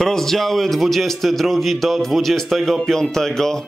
Rozdziały 22 do 25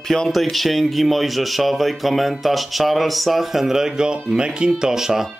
Piątej Księgi Mojżeszowej komentarz Charlesa Henry'ego McIntosha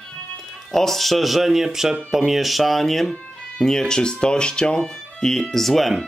Ostrzeżenie przed pomieszaniem, nieczystością i złem.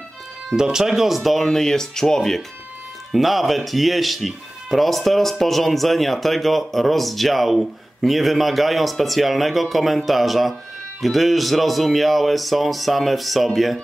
Do czego zdolny jest człowiek? Nawet jeśli proste rozporządzenia tego rozdziału nie wymagają specjalnego komentarza, gdyż zrozumiałe są same w sobie –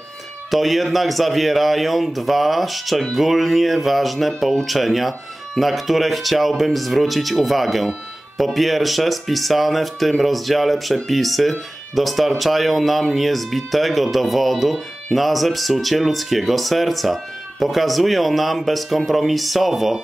to jednak zawierają dwa szczególnie ważne pouczenia, na które chciałbym zwrócić uwagę. Po pierwsze, spisane w tym rozdziale przepisy dostarczają nam niezbitego dowodu na zepsucie ludzkiego serca. Pokazują nam bezkompromisowo,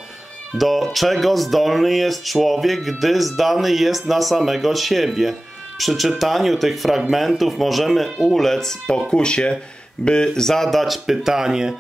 do czego zdolny jest człowiek, gdy zdany jest na samego siebie. Przy czytaniu tych fragmentów możemy ulec pokusie, by zadać pytanie,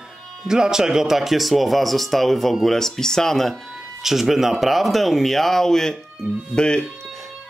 dlaczego takie słowa zostały w ogóle spisane. Czyżby naprawdę miały by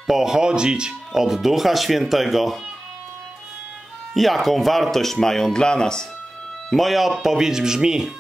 pochodzić od Ducha Świętego? Jaką wartość mają dla nas? Moja odpowiedź brzmi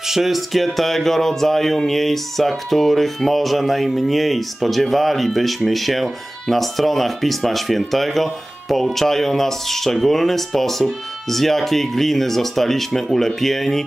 Wszystkie tego rodzaju miejsca, których może najmniej spodziewalibyśmy się na stronach Pisma Świętego, pouczają nas w szczególny sposób, z jakiej gliny zostaliśmy ulepieni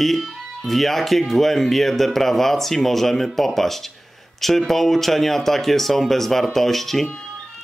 i w jakie głębie deprawacji możemy popaść. Czy pouczenia takie są bez wartości?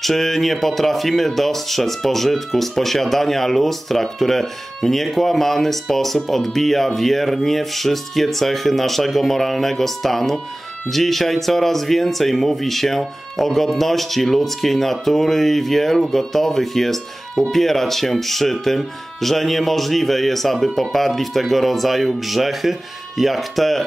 Czy nie potrafimy dostrzec pożytku z posiadania lustra, które w niekłamany sposób odbija wiernie wszystkie cechy naszego moralnego stanu, Dzisiaj coraz więcej mówi się o godności ludzkiej natury i wielu gotowych jest upierać się przy tym, że niemożliwe jest, aby popadli w tego rodzaju grzechy, jak te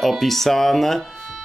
opisane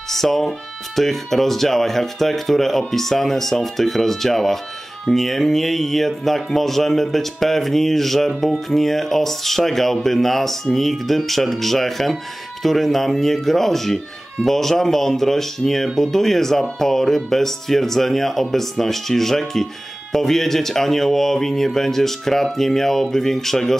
są w tych rozdziałach, jak te, które opisane są w tych rozdziałach. Niemniej jednak możemy być pewni, że Bóg nie ostrzegałby nas nigdy przed grzechem, który nam nie grozi. Boża mądrość nie buduje zapory bez stwierdzenia obecności rzeki. Powiedzieć aniołowi nie będziesz krat nie miałoby większego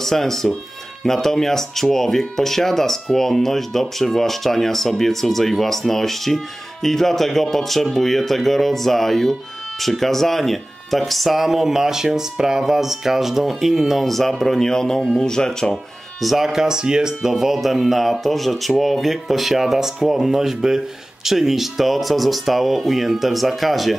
sensu. Natomiast człowiek posiada skłonność do przywłaszczania sobie cudzej własności i dlatego potrzebuje tego rodzaju przykazanie. Tak samo ma się sprawa z każdą inną zabronioną mu rzeczą. Zakaz jest dowodem na to, że człowiek posiada skłonność, by czynić to, co zostało ujęte w zakazie.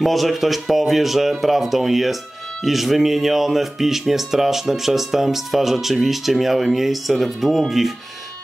Może ktoś powie, że prawdą jest, iż wymienione w piśmie straszne przestępstwa rzeczywiście miały miejsce w długich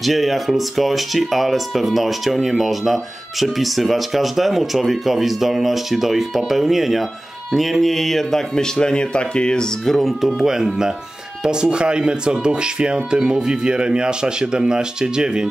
dziejach ludzkości, ale z pewnością nie można przypisywać każdemu człowiekowi zdolności do ich popełnienia. Niemniej jednak myślenie takie jest z gruntu błędne. Posłuchajmy, co Duch Święty mówi w Jeremiasza 17:9.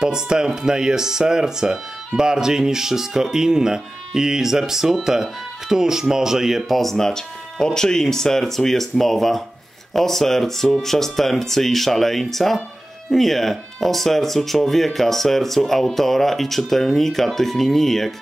Podstępne jest serce, bardziej niż wszystko inne i zepsute, któż może je poznać? O czyim sercu jest mowa? O sercu przestępcy i szaleńca? Nie, o sercu człowieka, sercu autora i czytelnika tych linijek.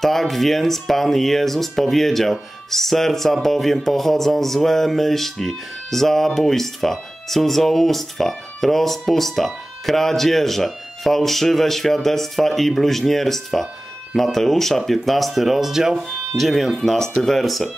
Tak więc Pan Jezus powiedział, z serca bowiem pochodzą złe myśli, zabójstwa, cudzołóstwa, rozpusta, kradzieże, fałszywe świadectwa i bluźnierstwa. Mateusza 15 rozdział, 19 werset.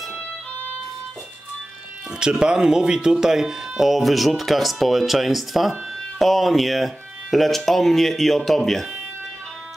Czy Pan mówi tutaj o wyrzutkach społeczeństwa? O nie, lecz o mnie i o Tobie.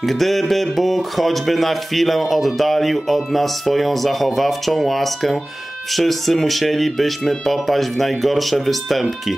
Gdyby Bóg choćby na chwilę oddalił od nas swoją zachowawczą łaskę, wszyscy musielibyśmy popaść w najgorsze występki.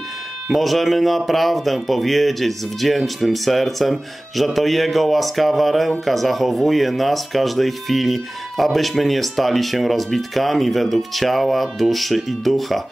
Możemy naprawdę powiedzieć z wdzięcznym sercem, że to Jego łaskawa ręka zachowuje nas w każdej chwili, abyśmy nie stali się rozbitkami według ciała, duszy i ducha.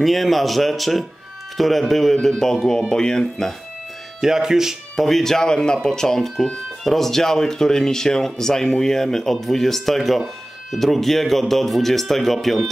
Nie ma rzeczy, które byłyby Bogu obojętne. Jak już powiedziałem na początku, rozdziały, którymi się zajmujemy od 22 do 25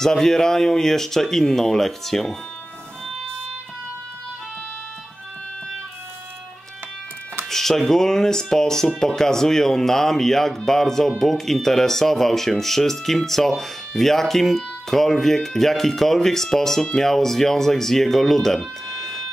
zawierają jeszcze inną lekcję. W szczególny sposób pokazują nam, jak bardzo Bóg interesował się wszystkim, co w jakim w jakikolwiek sposób miało związek z jego ludem.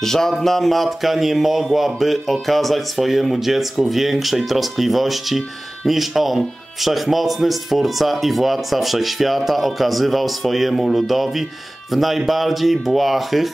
Żadna matka nie mogłaby okazać swojemu dziecku większej troskliwości niż on, wszechmocny Stwórca i Władca Wszechświata, okazywał swojemu ludowi w najbardziej błahych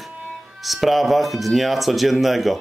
sprawach dnia codziennego.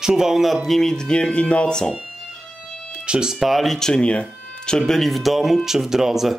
Czuwał nad nimi dniem i nocą. Czy spali, czy nie, czy byli w domu, czy w drodze.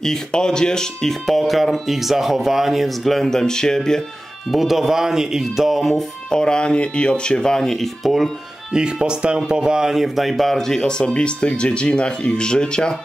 Ich odzież, ich pokarm, ich zachowanie względem siebie, budowanie ich domów, oranie i obsiewanie ich pól, ich postępowanie w najbardziej osobistych dziedzinach ich życia,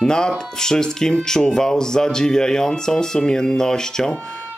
nad wszystkim czuwał z zadziwiającą sumiennością,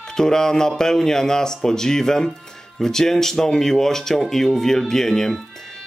która napełnia nas podziwem, wdzięczną miłością i uwielbieniem.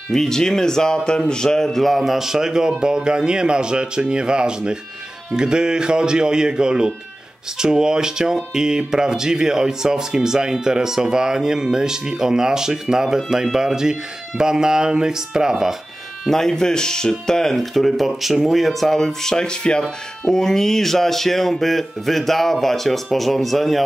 Widzimy zatem, że dla naszego Boga nie ma rzeczy nieważnych, gdy chodzi o Jego lud. Z czułością i prawdziwie ojcowskim zainteresowaniem myśli o naszych, nawet najbardziej banalnych sprawach. Najwyższy, ten, który podtrzymuje cały wszechświat, uniża się, by wydawać rozporządzenia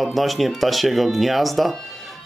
odnośnie ptasiego gniazda,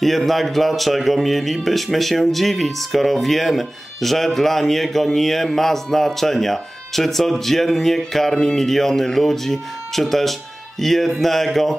jednak dlaczego mielibyśmy się dziwić, skoro wiemy, że dla niego nie ma znaczenia, czy codziennie karmi miliony ludzi, czy też jednego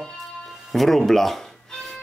wróbla.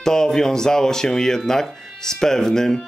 To wiązało się jednak z pewnym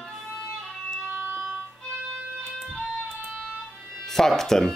faktem.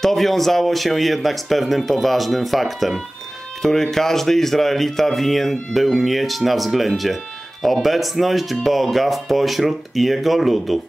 To wiązało się jednak z pewnym poważnym faktem – który każdy Izraelita winien był mieć na względzie. Obecność Boga w pośród Jego ludu.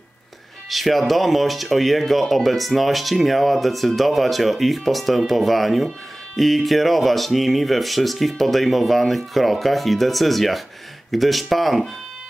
Świadomość o Jego obecności miała decydować o ich postępowaniu i kierować nimi we wszystkich podejmowanych krokach i decyzjach, gdyż Pan,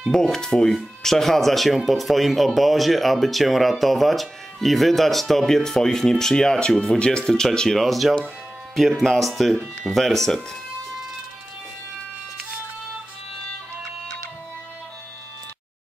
Bóg Twój, przechadza się po Twoim obozie, aby Cię ratować i wydać Tobie Twoich nieprzyjaciół. 23 rozdział, 15 werset.